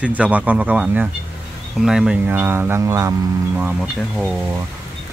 Xin chào bà con và các bạn nha. Hôm nay mình à, đang làm à, một cái hồ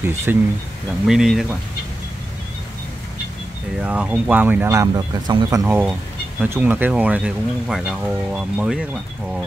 thủy sinh, dạng mini nhé các bạn. Thì à, hôm qua mình đã làm được xong cái phần hồ. Nói chung là cái hồ này thì cũng không phải là hồ mới nhé các bạn. Hồ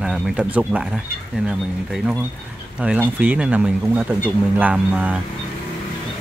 là mình tận dụng lại thôi. Nên là mình thấy nó hơi lãng phí nên là mình cũng đã tận dụng mình làm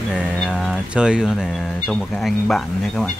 để chơi, để cho một cái anh bạn nha các bạn.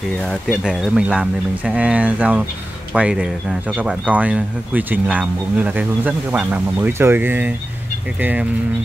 Thì tiện thể mình làm thì mình sẽ giao quay để à, cho các bạn coi cái quy trình làm cũng như là cái hướng dẫn các bạn làm mà mới chơi cái cái cái um,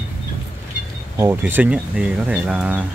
hồ thủy sinh ấy, thì có thể là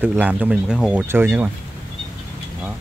tự làm cho mình một cái hồ chơi nhé các bạn. Đó.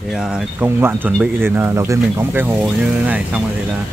Thì à, công đoạn chuẩn bị thì là đầu tiên mình có một cái hồ như thế này xong rồi thì là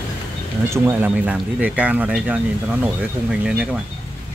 nói chung lại là mình làm tí đề can vào đây cho nhìn cho nó nổi cái khung hình lên nhé các bạn.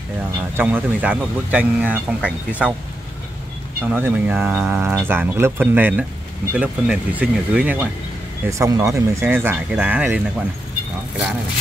Thì, à, trong đó thì mình dán một bức tranh à, phong cảnh phía sau. Trong đó thì mình à, giải một cái lớp phân nền đấy một cái lớp phân nền thủy sinh ở dưới nhé các bạn thì xong đó thì mình sẽ giải cái đá này lên này các bạn này. Đó cái đá này này.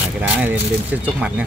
Giải cái đá này lên lên trên chốc mặt nhé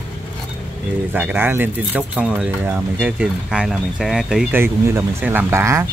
thì giải cái đá lên trên chốc xong rồi thì mình sẽ triển khai là mình sẽ cấy cây cũng như là mình sẽ làm đá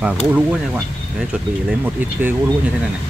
và gỗ lũa nha các bạn. Đấy chuẩn bị lấy một ít cây gỗ lũa như thế này này.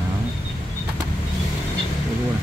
Đó. gỗ lũa này.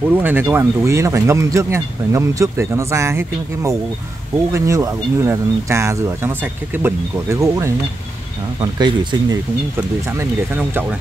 Gỗ lũa này, này các bạn chú ý nó phải ngâm trước nhá phải ngâm trước để cho nó ra hết cái cái màu gỗ cái nhựa cũng như là trà rửa cho nó sạch cái cái bẩn của cái gỗ này nhá đó, còn cây thủy sinh thì cũng chuẩn bị sẵn đây mình để sẵn trong chậu này.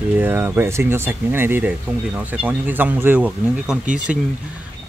Thì ờ, vệ sinh cho sạch những cái này đi để không thì nó sẽ có những cái rong rêu hoặc những cái con ký sinh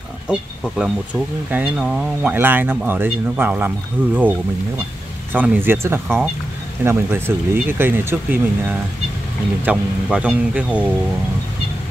ờ, ốc hoặc là một số cái nó ngoại lai nó ở đây thì nó vào làm hư hồ của mình các bạn. Sau này mình diệt rất là khó. Nên là mình phải xử lý cái cây này trước khi mình ờ, mình, mình trồng vào trong cái hồ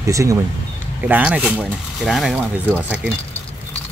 thủy sinh của mình. Cái đá này cũng vậy này cái đá này các bạn phải rửa sạch đi này.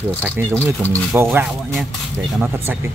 Rửa sạch đi giống như kiểu mình vo gạo nhé để cho nó thật sạch đi.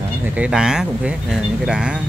Đấy, thì cái đá cũng thế những cái đá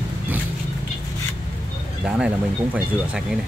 đá này là mình cũng phải rửa sạch cái này.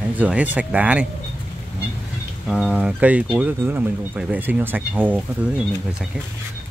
Đấy, rửa hết sạch đá đi. À, cây cối các thứ là mình cũng phải vệ sinh cho sạch hồ các thứ thì mình phải sạch hết.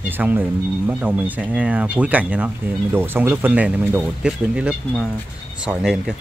Thì xong để bắt đầu mình sẽ phối cảnh cho nó. Thì mình đổ xong cái lớp phân nền thì mình đổ tiếp đến cái lớp uh, sỏi nền kia.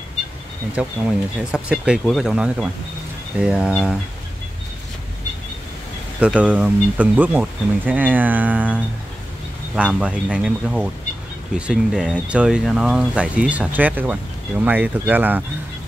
Nên chốc xong mình sẽ sắp xếp cây cối vào trong nó nha các bạn. Thì uh, từ từ từng bước một thì mình sẽ à, làm và hình thành lên một cái hồ thủy sinh để chơi cho nó giải trí xả stress đấy các bạn. Thì hôm nay thực ra là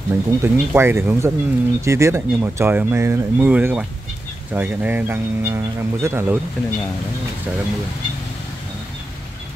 mình cũng tính quay để hướng dẫn chi tiết đấy nhưng mà trời hôm nay lại mưa đấy các bạn. Trời hiện nay đang đang mưa rất là lớn cho nên là đấy, trời đang mưa.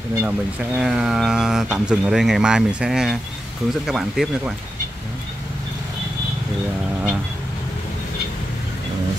Cho nên là mình sẽ à, tạm dừng ở đây ngày mai mình sẽ hướng dẫn các bạn tiếp nha các bạn. Thì uh,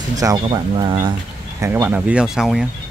xin chào các bạn và hẹn các bạn ở video sau nhé.